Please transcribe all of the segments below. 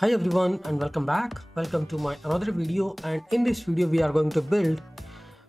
Hi everyone and welcome back. Welcome to my another video and in this video we are going to build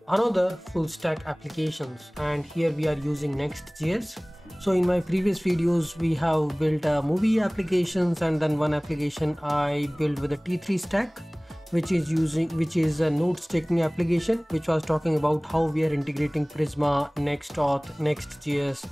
another full stack applications and here we are using Next.js. So in my previous videos we have built a movie applications and then one application I built with a T3 stack which is using which is a notes taking application which was talking about how we are integrating Prisma, NextAuth, Next.js,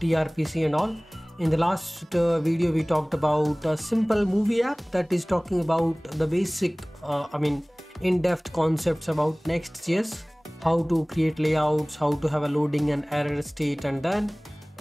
TRPC and all in the last uh, video we talked about a simple movie app that is talking about the basic uh, i mean in-depth concepts about next.js how to create layouts how to have a loading and error state and then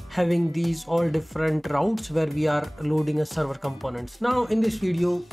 having these all different routes where we are loading a server components. Now in this video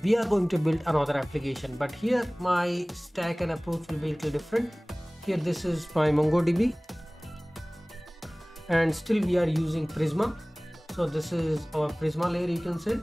we are going to build another application but here my stack and approach will be a little different. Here this is my mongodb and still we are using prisma so this is our prisma layer you can say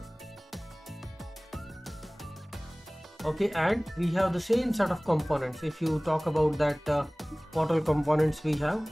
okay and we have the same set of components. If you talk about that uh, all components we have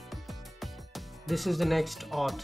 this is the next auth.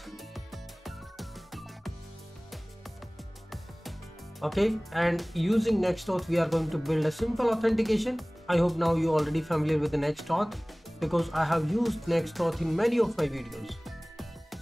Okay and using next auth we are going to build a simple authentication. I hope now you already familiar with the next auth because i have used next auth in many of my videos.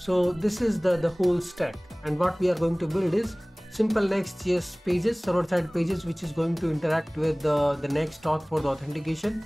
So this is the the whole stack and what we are going to build is simple next.js pages server-side pages which is going to interact with the, the next auth for the authentication.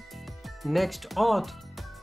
Next auth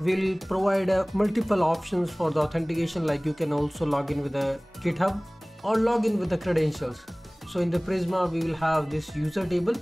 will provide uh, multiple options for the authentication like you can also log in with a github or log in with the credentials. So in the prisma we will have this user table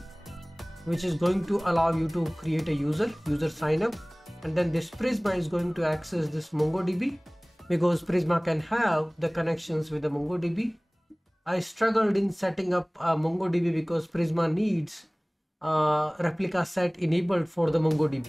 which is going to allow you to create a user user sign up. And then this prisma is going to access this mongodb because Prisma can have the connections with the MongoDB. I struggled in setting up uh, MongoDB because Prisma needs uh, replica set enabled for the MongoDB.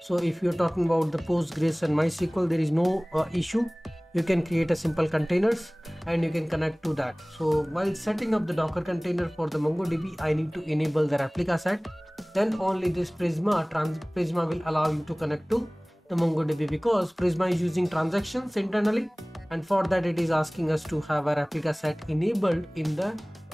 So if you're talking about the Postgres and MySQL, there is no uh, issue. You can create a simple containers and you can connect to that. So while setting up the Docker container for the MongoDB, I need to enable the replica set. Then only this Prisma, trans Prisma will allow you to connect to the MongoDB because Prisma is using transactions internally and for that it is asking us to have our replica set enabled in the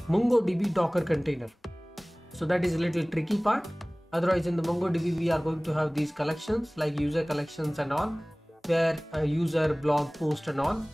MongoDB Docker container. So that is a little tricky part. Otherwise in the MongoDB we are going to have these collections like user collections and all where a user blog post and all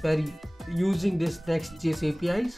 where using this Next.js APIs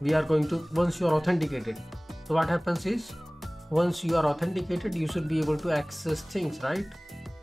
we are going to once you are authenticated. So what happens is once you are authenticated you should be able to access things right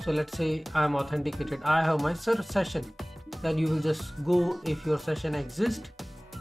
so let's say i'm authenticated. I have my session. Then you will just go if your session exists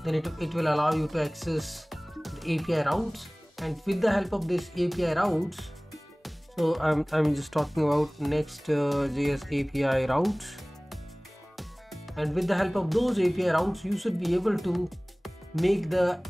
then it, it will allow you to access the api routes. And with the help of this api routes so i'm, I'm just talking about next uh, js api routes. And with the help of those api routes you should be able to make the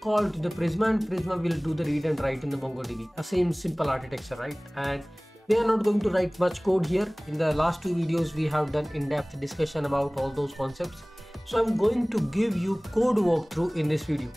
call to the prisma and prisma will do the read and write in the mongodb. A same simple architecture right? And we are not going to write much code here. In the last two videos we have done in-depth discussion about all those concepts. So i'm going to give you code walkthrough in this video.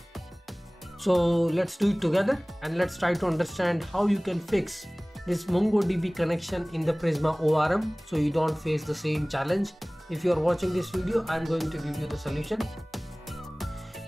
So let's do it together and let's try to understand how you can fix this mongodb connection in the prisma orm so you don't face the same challenge. If you are watching this video i'm going to give you the solution.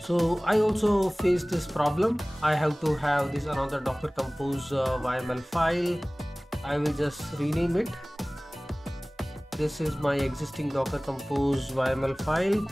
So i also faced this problem. I have to have this another docker compose uh, yml file I will just rename it. This is my existing docker compose YML file.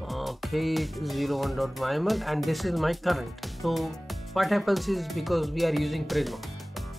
Okay 01.yml and this is my current. So what happens is because we are using Prisma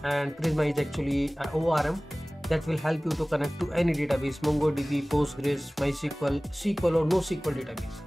and Prisma is actually an ORM that will help you to connect to any database MongoDB, Postgres, MySQL, SQL or NoSQL database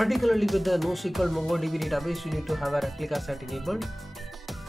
Particularly with the NoSQL MongoDB database, you need to have a replica set enabled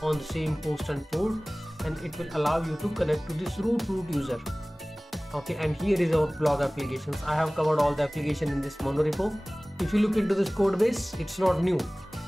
on the same host and port and it will allow you to connect to this root root user. Okay, and here is our blog applications. I have covered all the application in this monorepo. If you look into this code base, it's not new.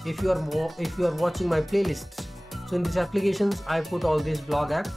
If you are if you are watching my playlists, so in these applications, I put all this blog app.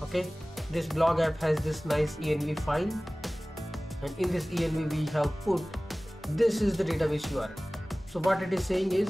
Okay, this blog app has this nice env file, and in this env we have put this is the database URL. So what it is saying is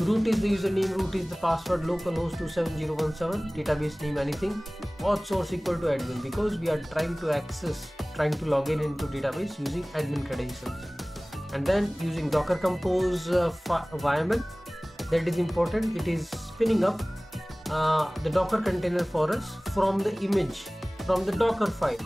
root is the username, root is the password, localhost 27017, database name anything, auth source equal to admin because we are trying to access, trying to log in into database using admin credentials. and then using docker compose uh, YAML that is important it is spinning up uh, the docker container for us from the image from the docker file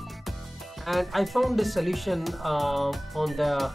and I found this solution uh, on the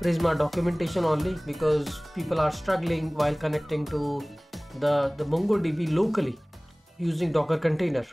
Prisma documentation only because people are struggling while connecting to the, the MongoDB locally using Docker container.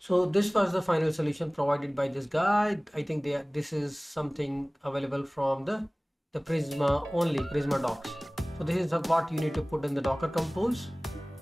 So this was the final solution provided by this guy. I think they, this is something available from the, the Prisma only, Prisma docs. So this is what you need to put in the Docker compose,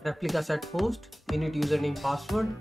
replica set host, init username password,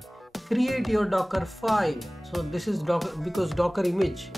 create your Docker file. So this is Docker because Docker image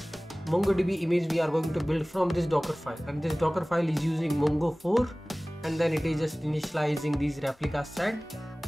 MongoDB image we are going to build from this Docker file. And this Docker file is using Mongo 4 and then it is just initializing these replica set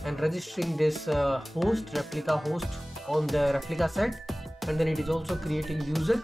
and registering this uh, host replica host on the replica set. And then it is also creating user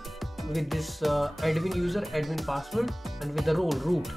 with this uh, admin user admin password and with the role root.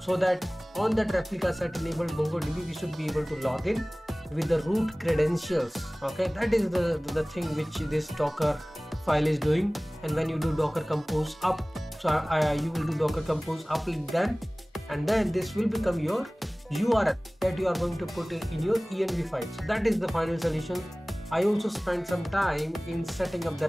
So that on that replica set enabled MongoDB we should be able to log in with the root credentials. Okay that is the the thing which this docker file is doing. And when you do docker compose up so uh, you will do docker compose up that and then this will become your url that you are going to put in your env file. So that is the final solution. I also spent some time in setting up the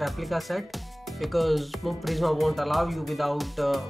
replica set because prisma won't allow you without uh,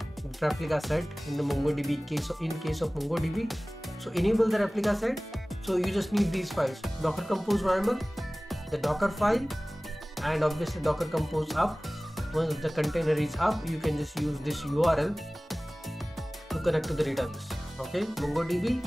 replica set in the mongodb case in case of mongodb. So enable the replica set. So you just need these files. Docker compose YAML, the docker file and obviously docker compose up once the container is up you can just use this url to connect to the database. Okay? Mongodb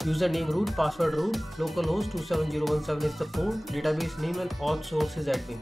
username root password root localhost 27017 is the port database name and auth source is admin.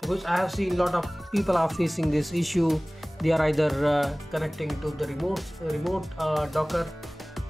Because i have seen a lot of people are facing this issue. They are either uh, connecting to the remote remote uh, docker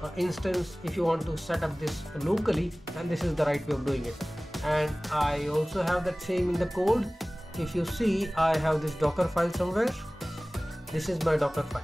uh, instance. If you want to set up this locally and this is the right way of doing it and I also have that same in the code. If you see I have this docker file somewhere. This is my docker file.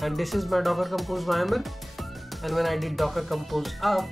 And this is my docker compose YAML and when I did docker compose up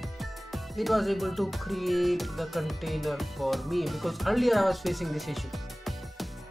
it was able to create the container for me. Because earlier I was facing this issue.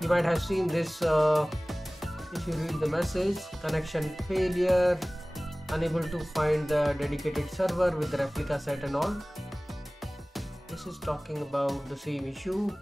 You might have seen this uh, if you read the message connection failure unable to find the dedicated server with the replica set and all this is talking about the same issue.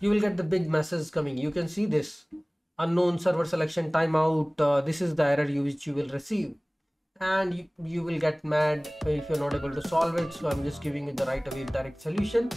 You will get the big message coming. You can see this. Unknown server selection timeout. Uh, this is the error you which you will receive. And you, you will get mad if you're not able to solve it. So i'm just giving you the right away direct solution.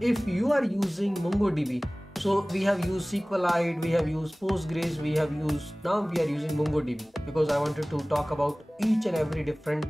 If you are using mongodb so we have used SQLite, we have used Postgres, we have used, now we are using MongoDB because I wanted to talk about each and every different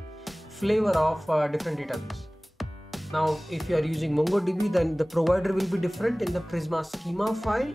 flavor of uh, different database. Now, if you are using MongoDB, then the provider will be different in the Prisma schema file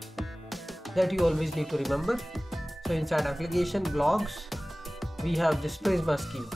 that you always need to remember. So inside application blogs, we have this Prisma schema.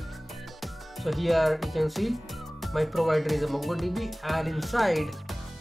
So here you can see my provider is a MongoDB and inside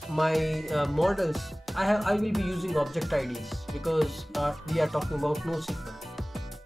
my uh, models, I have I will be using object IDs because uh, we are talking about NoSQL.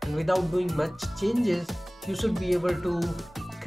And without doing much changes, you should be able to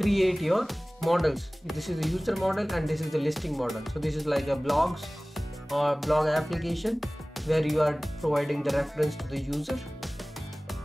create your models. This is the user model and this is the listing model. So this is like a blogs or blog application where you are providing the reference to the user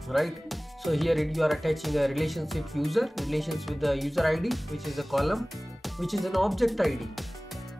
right? So here you are attaching a relationship user relations with the user id which is a column which is an object id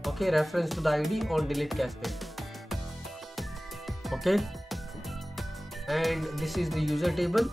okay reference to the id on delete cascade. Okay? And this is the user table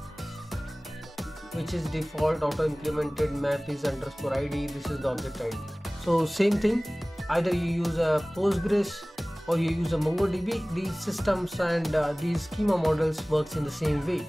which is default auto implemented map is underscore id this is the object id so same thing either you use a postgres or you use a mongodb these systems and uh, these schema models works in the same way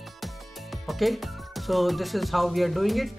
okay? So this is how we are doing it.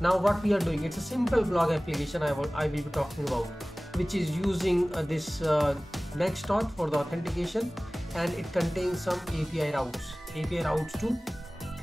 Now what we are doing it's a simple blog application i will i will be talking about which is using uh, this uh, nextauth for the authentication and it contains some api routes. Api routes to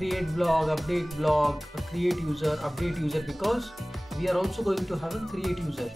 create blog update blog create user update user because we are also going to have a create user.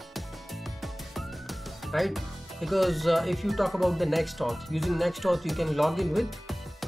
Right? Because uh, if you talk about the next auth, using next auth you can log in with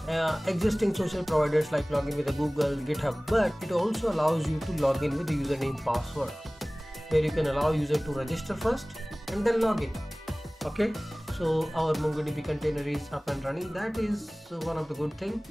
uh, existing social providers like login with a google github but it also allows you to log in with the username password where you can allow user to register first and then log in. Okay? So our mongodb container is up and running. That is one of the good thing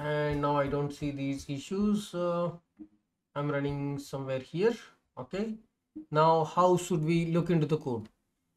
and now i don't see these issues uh, i'm running somewhere here okay? Now how should we look into the code?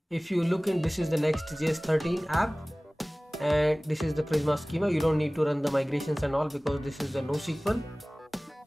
If you look in this is the next JS13 app and this is the prisma schema. You don't need to run the migrations and all because this is the NoSQL.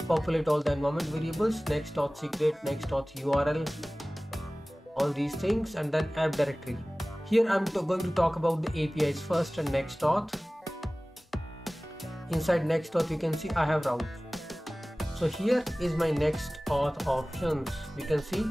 Populate all the environment variables next dot secret next dot url all these things and then app directory. Here i'm going to talk about the apis first and next dot inside next auth you can see i have routes so here is my next auth options. We can see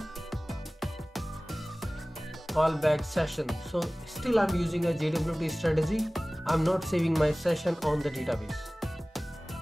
callback session. So still i'm using a jwt strategy. I'm not saving my session on the database.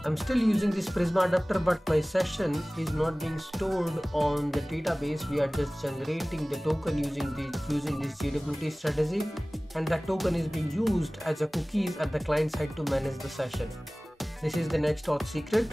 I'm still using this prisma adapter but my session is not being stored on the database. We are just generating the token using the using this jwt strategy and that token is being used as a cookies at the client side to manage the session this is the next auth secret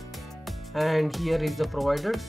and here is the providers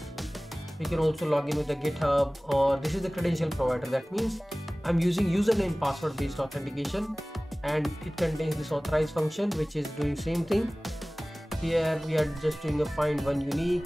you can also log in with the github or this is the credential provider. That means i'm using username password based authentication and it contains this authorize function which is doing same thing. Here we are just doing a find one unique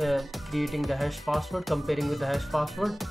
uh, creating the hash password comparing with the hash password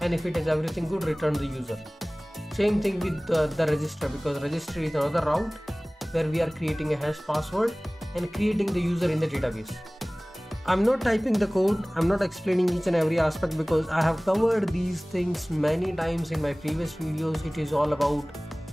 and if it is everything good return the user. Same thing with the, the register because register is another route where we are creating a hash password and creating the user in the database. I'm not typing the code, I'm not explaining each and every aspect because I have covered these things many times in my previous videos. It is all about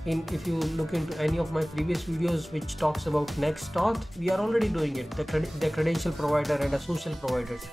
in if you look into any of my previous videos which talks about next auth, we are already doing it, the, cred the credential provider and the social providers.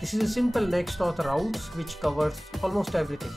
This is a simple next auth routes which covers almost everything.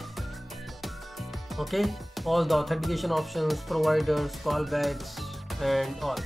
Okay, all the authentication options, providers, callbacks and all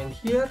and here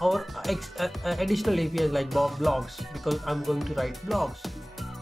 our uh, uh, additional APIs like blogs because I'm going to write blogs.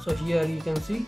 So here you can see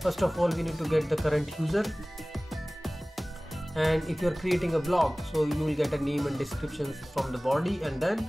first of all we need to get the current user. And if you're creating a blog so you will get a name and descriptions from the body and then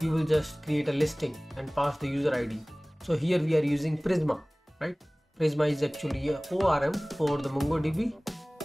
you will just create a listing and pass the user ID so here we are using Prisma right? Prisma is actually a ORM for the MongoDB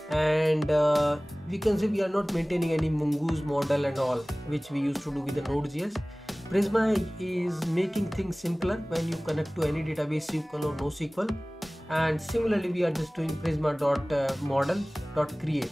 and uh, we can say we are not maintaining any mongoose model and all which we used to do with the node.js prisma is making things simpler when you connect to any database sql or nosql. And similarly we are just doing prisma dot uh, model dot create.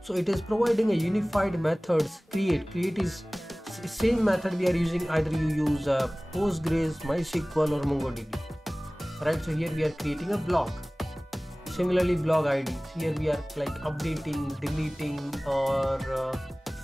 So it is providing a unified methods create. Create is same method we are using either you use uh, postgres mysql or mongodb. Right? So here we are creating a block similarly blog IDs here we are like updating deleting or uh,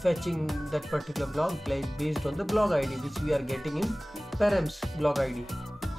fetching that particular blog like based on the blog id which we are getting in params blog id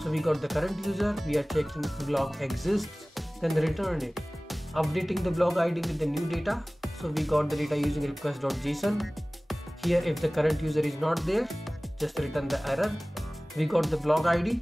so we got the current user we are checking if blog exists then return it. Updating the blog id with the new data. So we got the data using request.json here if the current user is not there just return the error. We got the blog id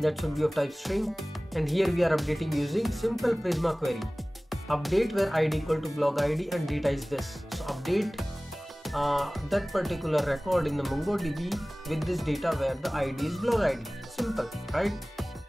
that should be of type string and here we are updating using simple prisma query. Update where id equal to blog id and data is this. So update uh, that particular record in the mongodb with this data where the id is blog id simple right?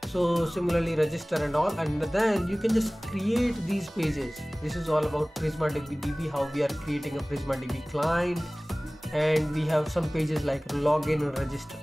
So similarly register and all. And then you can just create these pages. This is all about prisma db how we are creating a prisma db client. And we have some pages like login and register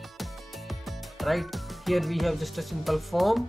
right? Here we have just a simple form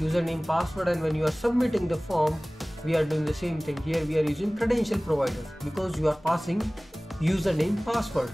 username password and when you are submitting the form we are doing the same thing. Here we are using credential provider because you are passing username password.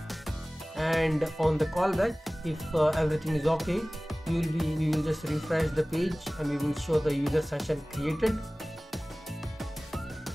And on the callback if uh, everything is okay you will be we will just refresh the page and we will show the user session created.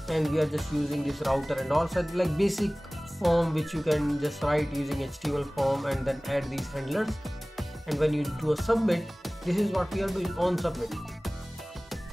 And we are just using this router and also like basic form which you can just write using html form and then add these handlers. And when you do a submit this is what we are doing on submit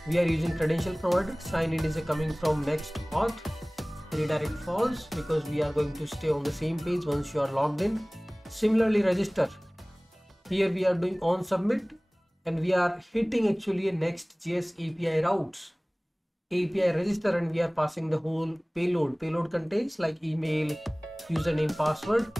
we are using credential provider. Sign in is coming from next auth redirect false because we are going to stay on the same page once you are logged in. Similarly register. Here we are doing on submit and we are hitting actually a next js api routes. Api register and we are passing the whole payload. Payload contains like email username password.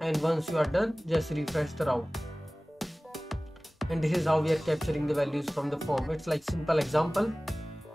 And once you are done just refresh the route and this is how we are capturing the values from the form. It's like simple example.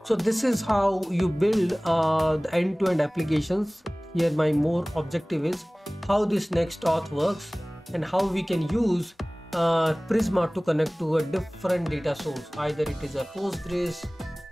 So this is how you build uh, the end-to-end applications. Here my more objective is how this next auth works and how we can use uh, prisma to connect to a different data source. Either it is a postgres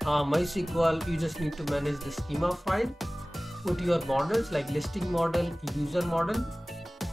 uh, mysql you just need to manage the schema file put your models like listing model user model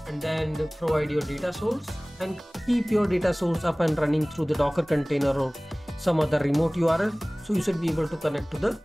and then provide your data source and keep your data source up and running through the docker container or some other remote url so you should be able to connect to the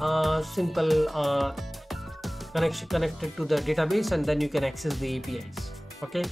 uh, simple uh, connection connected to the database and then you can access the apis okay?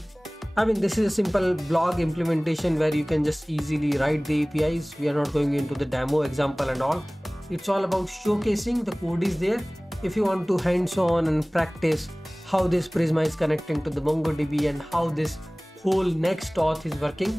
I mean this is a simple blog implementation where you can just easily write the apis we are not going into the demo example and all. It's all about showcasing. The code is there. If you want to hands-on and practice how this prisma is connecting to the mongodb and how this whole next auth is working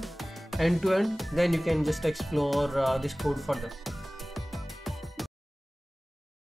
end to end then you can just explore uh, this code further